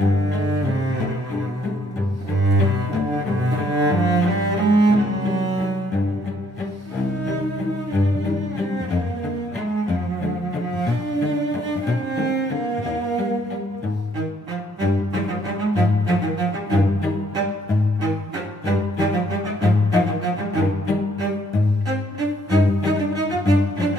Mm-hmm.